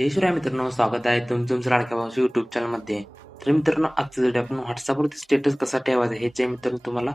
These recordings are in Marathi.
जय शिवराय मित्रांनो स्वागत आहे तुमचं तुमचं लाडक्या भावाच्या युट्यूब चॅनलमध्ये तर मित्रांनो आजच्या व्हिडिओ आपण व्हॉट्सअपवरती स्टेटस कसा ठेवायचा हे जे मित्रांनो तुम्हाला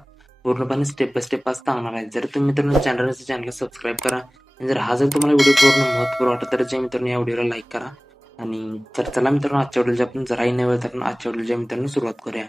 पूर्णपणे स्टेप बाय स्टेप आज सांगणार आहे. जर तुम्ही मित्रांनो चॅनल चॅनलला सबस्क्राईब करा. आणि जर हा जर तुम्हाला व्हिडिओ पूर्ण महत्त्वपूर्ण वाटत तर जे मित्रांनो या व्हिडिओला लाईक करा. आणि तर चला मित्रांनो आजच्या व्हिडिओची आपण जराही नाही वेळ तर आजच्या व्हिडिओच्या मित्रांनो सुरुवात करूया.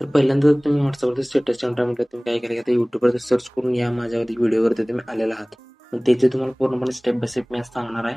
तर पहिल्यांदा जर तुम्ही व्हॉट्सअपवरती स्टेटस चॅनल म्हटलं तुम्ही काय करायचं तर युट्यूबवरती सर्च करून या माझ्यावरती व्हिडिओवरती तुम्ही आलेला आहात. त्याचे तुम्हाला पूर्णपणे स्टेप बाय स्टेप मी आज सांगणार आहे.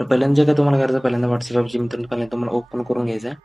तर पहिल्यांदा जे काय तुम्हाला करायचं पहिल्यांदा व्हॉट्सअप ॲपची मित्रांनो पहिल्यांदा तुम्हाला ओपन करून घ्यायचं आहे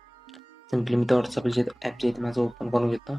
सिम्पली मी तर व्हॉट्सअप जे ॲप जे आहे माझं ओपन करून घेतो.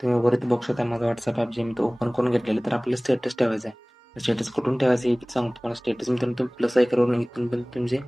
तुम्ही वरती बघू शकता माझं व्हॉट्सअप ॲप जे मी तो ओपन करून घेतलेलं तर आपल्याला स्टेटस ठेवायचं आहे. स्टेटस कुठून ठेवायचं हे सांगतो तुम्हाला. स्टेटस मित्रांनो तुम्ही प्लस आय करून इथून पण तुमचे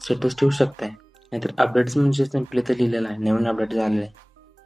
स्टेटस ठेवू शकताय. नाहीतर अपडेट्स म्हणजे सिम्पली तर लिहिलेलं आहे. नवीन अपडेट झालेलं आहे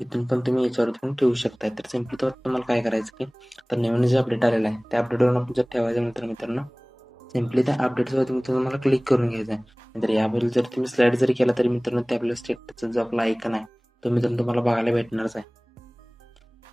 इथून पण तुम्ही याच्यावर पण ठेवू शकताय. तर सिम्पली तर तुम्हाला काय करायचं की तर नवीन जे अपडेट आलेलं आहे त्या अपडेटवरून आपण जर ठेवायचं मित्र मित्रांनो सिम्पली त्या अपडेट्सवरती मित्रांनो तुम्हाला क्लिक करून घ्यायचं आहे नंतर याबद्दल जर तुम्ही स्लाईड जरी केला तरी मित्रांनो ते आपल्या स्टेटसचा जो आपला ऐकन आहे तो मित्रांनो तुम्हाला बघायला भेटणारच आहे.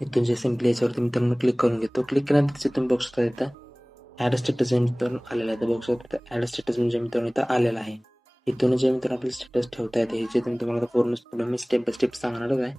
इथून जे सिम्पली याच्यावरती मित्रांनो क्लिक करून घेतो क्लिक केल्यानंतर तिथे तुम्ही बघू शकता इथं ॲड स्टेटस मित्रांनो आलेला आहे. तर बघू शकता ॲड स्टेटस म्हणजे मित्रांनो इथं आलेला आहे. इथून जे मित्रांनो आपले स्टेटस ठेवता येते हे जे तुम्ही तुम्हाला पूर्ण पुढे मी स्टेप बाय स्टेप सांगणारच आहे.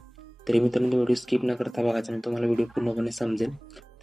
तरी मित्रांनो तुम्ही व्हिडिओ स्किप न करता बघायचा आणि तुम्हाला व्हिडिओ पूर्णपणे समजेल.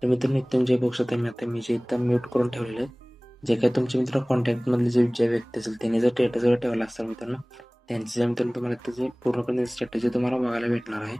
तर मित्रांनो इथून जे बघू शकता मी आता मी जे इथं म्यूट करून ठेवलेलं आहे जे काही तुमचे मित्र कॉन्टॅक्टमधले जे जे व्यक्ती असेल त्यांनी जर स्टेटसवर ठेवला असेल मित्रांनो त्यांचे जे मित्रांनो तुम्हाला त्याचे पूर्णपणे स्टेटस तुम्हाला बघायला भेटणार आहे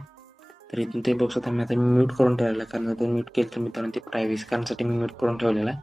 तर इथून ते बघू शकता मी आता मी म्यूट करून ठेवलेला आहे कारण जर म्यूट केलं तर मित्रांनो ते प्रायव्हेसी कारणसाठी मी म्यूट करून ठेवलेलं आहे.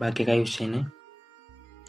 बाकी काही विषय नाही.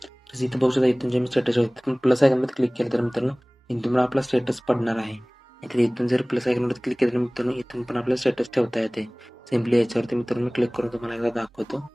तर इथं बघू शकता इथून जे मी स्टेटस पण प्लस आयकॉनमध्ये क्लिक केलं तर मित्रांनो इथून तुम्हाला आपला स्टेटस पडणार आहे. तर इथून जर प्लस आयकॉनवर क्लिक केलं तर मित्रांनो इथून पण आपला स्टेटस ठेवता येते. सिम्पली याच्यावरती मित्रांनो क्लिक करून तुम्हाला एकदा दाखवतो.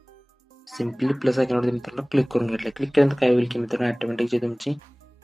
सिम्पली प्लस आयकॉनवरती मित्रांनो क्लिक करून घेतलं क्लिक केल्यानंतर काय होईल की मित्रांनो ऑटोमॅटिक जे तुमची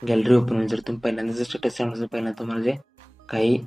गॅलरी ओपन होईल जर तुम्ही पहिल्यांदा जर स्टेटस ठेवणार पहिल्यांदा तुम्हाला जे काही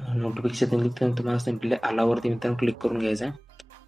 नोटिफिकेशन येतील तुम्हाला सिम्पली आलावरती मित्रांनो क्लिक करून घ्यायचं आहे.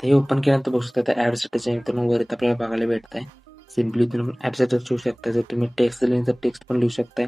तर ओपन केल्यानंतर बघू शकता ॲड स्टेटस मित्रांनो वरती आपल्याला बघायला भेटत आहे सिम्पली तुम्ही ॲड स्टेटस ठेवू शकता. जर तुम्ही टेक्स्ट दिले तर टेक्स्ट पण लिहू शकताय.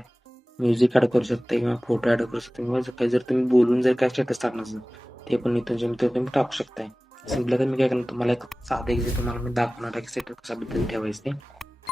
म्युझिक ॲड करू शकता किंवा फोटो ॲड करू शकता किंवा काही जर तुम्ही बोलून जर काय स्टेटस टाकणार असेल ते पण इथून जे मित्र तुम्ही टाकू शकताय. सिम्पली आता मी काय करणार तुम्हाला एक साधं एक जे तुम्हाला मी दाखवणार आहे सेटअप कशा पद्धतीने ठेवायचं ते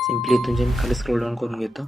सिम्पली इथून जे मी खाली स्क्रोल डाऊन करून घेतो.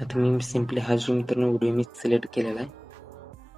आता मी सिम्पली हा जो मित्रांनो व्हिडिओ मी सिलेक्ट केलेला आहे.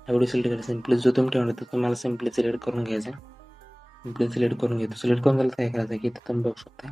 हा व्हिडिओ सिलेक्ट केला सिम्पली जो तुम्ही ठेवणार तर तुम्हाला सिम्पली सिलेक्ट करून घ्यायचा सिम्पली सिलेक्ट करून घेतो. सिलेक्ट करून झालं काय करायचं की इथं तुम्ही बघू शकता.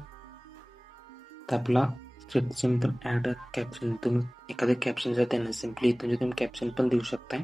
तर आपला स्क्रिप्टचे मित्र ॲड कॅप्शन तुम्ही एखाद्या कॅप्शन जर त्यांना सिम्पली इथून जे तुम्ही कॅप्शन पण देऊ शकताय.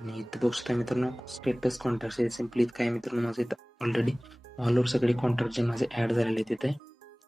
आणि इथं बघू शकता मित्रांनो स्टेटस कॉन्टॅक्ट सिम्पली काय मित्रांनो माझं इथं ऑलरेडी ऑल ओव्हर सगळे कॉन्टॅक्ट जे माझे ॲड झालेले आहेत तिथे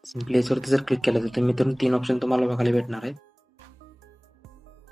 सिम्पली याच्यावरती जर क्लिक केलं तर मित्रांनो तीन ऑप्शन तुम्हाला बघायला भेटणार आहेत.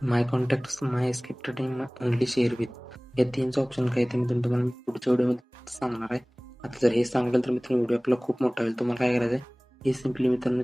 माय कॉन्टॅक्ट माय स्क्रिप्टेड आणि ओनली शेअर विथ या तीनचं ऑप्शन काय ते मित्रांनो तुम्हाला मी पुढच्या व्हिडिओमध्ये सांगणार आहे. आता जर हे सांगेल तर मित्रांनो व्हिडिओ आपला खूप मोठा होईल. तुम्हाला काय करायचं आहे हे सिम्पली मित्रांनो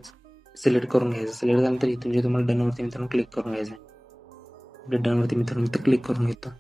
सिलेक्ट करून घ्यायचं. सिलेक्ट झाल्यानंतर इथून जे तुम्हाला डनवरती मित्रांनो क्लिक करून घ्यायचं आहे डनवरती मित्रांनो इथं क्लिक करून घेतो.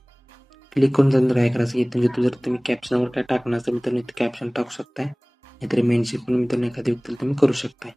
क्लिक करून झाल्यानंतर काय करायचं. इथून जे जर तुम्ही कॅप्शनवर काय टाकणार तर मित्रांनो इथं कॅप्शन टाकू शकताय. नाहीतर मेनशिप पण मित्रांनो एखाद्या व्यक्तीला तुम्ही करू शकताय.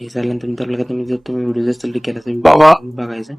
हे झाल्यानंतर मित्रांनो का तुम्ही जर तुम्ही व्हिडिओ जर सिलेक्ट केला तर बघायचं.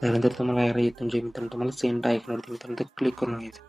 त्यानंतर तुम्हाला काय करायचं जे मित्रांनो तुम्हाला सेंड ऐकण्यावरती मित्रांनो क्लिक करून घ्यायचं.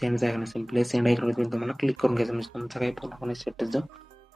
सेंड ऐकणं सिम्पली सेंड ऐकण्यावरती तुम्हाला क्लिक करून घ्यायचं. म्हणजे तुमचा काही पूर्णपणे स्टेटस जो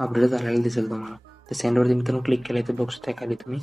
अपडेट झालेला दिसेल तुम्हाला. तर सेंडवरती मित्रांनो क्लिक केलं तर बघू शकता खाली तुम्ही.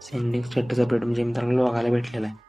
सेंडिंग स्टेटस अपडेट म्हणजे मित्रांनो बघायला भेटलेला आहे.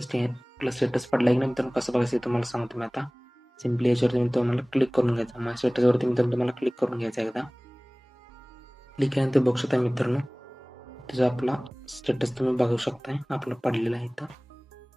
स्टे प्लस स्टेटस पडला की नाही कसं बघायचं तुम्हाला सांगतो मी आता. सिम्पली याच्यावर मी तुम्हाला क्लिक करून घ्यायचा. माझ्या स्टेटसवरती मित्रांनो तुम्हाला क्लिक करून घ्यायचा एकदा. क्लिक केल्यानंतर बघू शकता मित्रांनो तुझा आपला स्टेटस तुम्ही बघू शकताय. आपला पडलेला आहे इथं.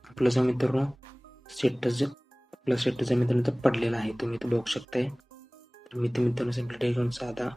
आपलं जो मित्रांनो स्टेटस जे आपला स्टेटस जे मित्रांनो पडलेला आहे तुम्ही इथं बघू शकताय. तर मी ते मित्रांनो सिम्पली घेऊन साधा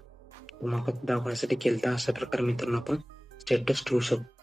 तुम्हाला दाखवण्यासाठी केलं अशा प्रकारे मित्रांनो आपण स्टेटस ठेवू शकतो.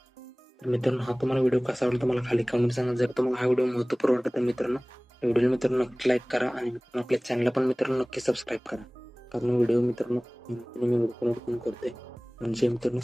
तर मित्रांनो हा तुम्हाला व्हिडिओ कसा आवडला तुम्हाला खाली कमेंट सांगा. जर तुम्हाला हा व्हिडिओ महत्त्वपूर्ण वाटत तर मित्रांनो व्हिडिओ मित्रांनो नक्की लाईक करा आणि मित्रांनो आपल्या चॅनलला पण मित्रांनो नक्की सबस्क्राईब करा. कारण व्हिडिओ मित्रांनो मी व्हिडिओ पण करते. म्हणजे मित्रांनो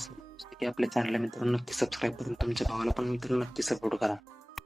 की आपल्या चॅनलला मित्रांनो नक्की सबस्क्राईब करून तुमच्या भावाला पण मित्रांनो नक्की सपोर्ट करा.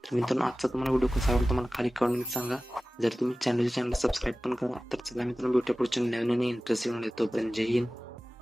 तर मित्रांनो आजचा तुम्हाला व्हिडिओ कसा आवडला तुम्हाला खाली कमेंट सांगा. जर तुम्ही चॅनलच्या चॅनल सबस्क्राईब पण करा तर चला मित्रांनो भेटूया पुढच्या नवीन आणि इंटरेस्टिंग तोपर्यंत जय हिंद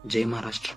जय महाराष्ट्र.